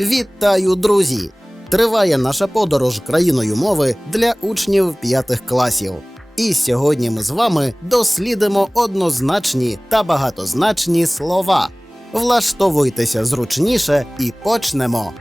Вітаю, друзі! Триває наша подорож країною мови для учнів п'ятих класів. І сьогодні ми з вами дослідимо однозначні та багатозначні слова. Влаштовуйтеся зручніше і почнемо.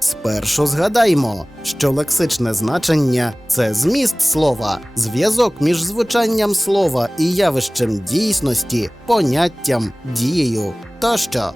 Спершу згадаймо, що лексичне значення це зміст слова, зв'язок між звучанням слова і явищем дійсності, поняттям, дією тощо.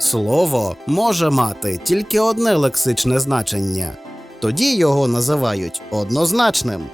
Слово може мати тільки одне лексичне значення, тоді його називають однозначним.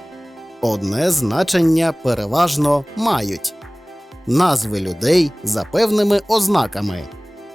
Одне значення переважно мають назви людей за певними ознаками,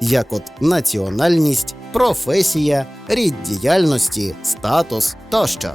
як от національність, професія, рід діяльності, статус тощо.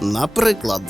Наприклад,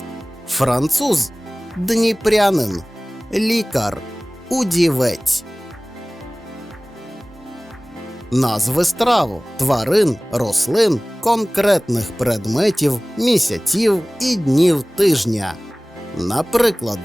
француз, дніпрянин, лікар, удівець. Назви страв, тварин, рослин, конкретних предметів, місяців і днів тижня. Наприклад,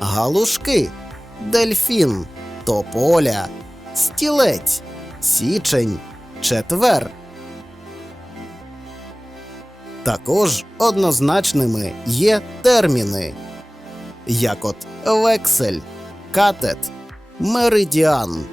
галушки, дельфін, тополя, стілець, січень, четвер. Також однозначними є терміни, як от вексель, катет, меридіан,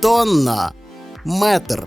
тонна, метр.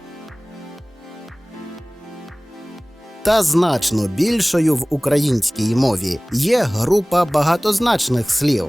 Та значно більшою в українській мові є група багатозначних слів.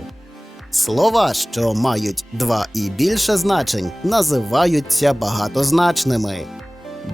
Слова, що мають два і більше значень, називаються багатозначними.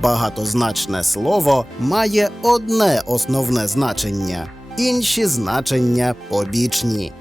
Багатозначне слово має одне основне значення, інші значення побічні.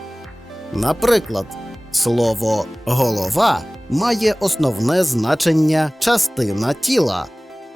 Наприклад, слово голова має основне значення частина тіла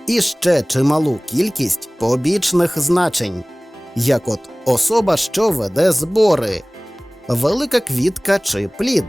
і ще чималу кількість побічних значень, як от особа, що веде збори, велика квітка чи плід,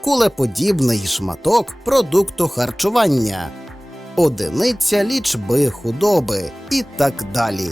кулеподібний шматок продукту харчування, одиниця лічби худоби і так далі.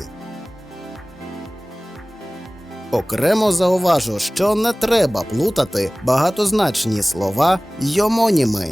Окремо зауважу, що не треба плутати багатозначні слова й омоніми.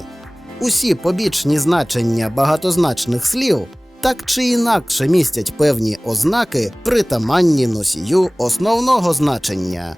Усі побічні значення багатозначних слів так чи інакше містять певні ознаки, притаманні носію основного значення.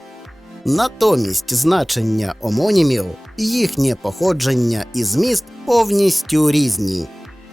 Натомість значення омонімів, їхнє походження і зміст повністю різні,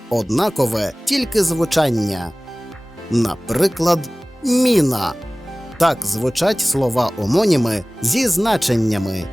однакове тільки звучання. Наприклад, міна. Так звучать слова омоніми зі значеннями.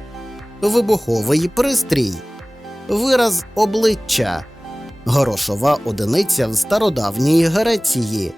Вибуховий пристрій, вираз обличчя, грошова одиниця в стародавній Греції,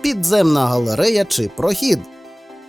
підземна галерея чи прохід,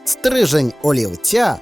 стрижень олівця.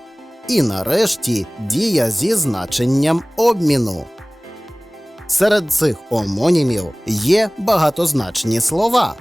І нарешті дія зі значенням обміну. Серед цих омонімів є багатозначні слова.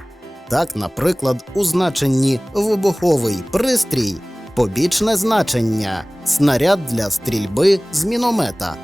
Так, наприклад, у значенні вибуховий пристрій побічне значення снаряд для стрільби з міномета.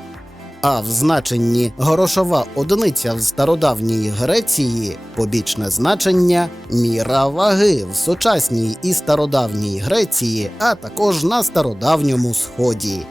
А в значенні грошова одиниця в стародавній Греції побічне значення міра ваги в сучасній і стародавній Греції, а також на стародавньому сході.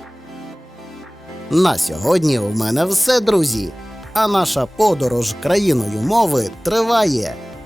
На сьогодні в мене все, друзі. А наша подорож країною мови триває.